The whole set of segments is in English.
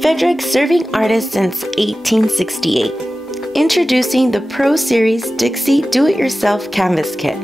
Fredrix serving artist since 1868. Introducing the Pro Series Dixie Do-It-Yourself Canvas Kit.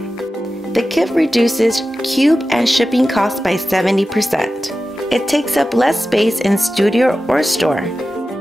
The kit reduces cube and shipping costs by 70%. It takes up less space in studio or store.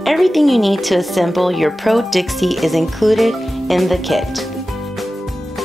Everything you need to assemble your Pro Dixie is included in the kit.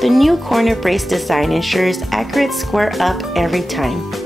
The new corner brace design ensures accurate square up every time.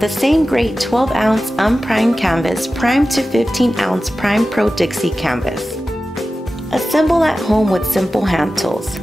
The same great 12 ounce unprimed canvas primed to 15 ounce prime Pro Dixie canvas. Assemble at home with simple hand tools.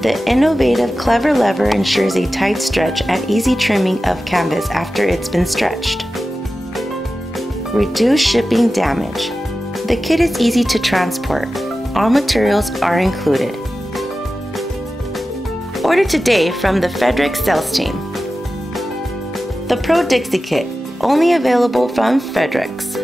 The innovative Clever Lever ensures a tight stretch and easy trimming of canvas after it's been stretched. Reduce shipping damage. The kit is easy to transport. All materials are included. Order today from the Fredrix sales team. The Pro Dixie Kit, only available from Fredrix.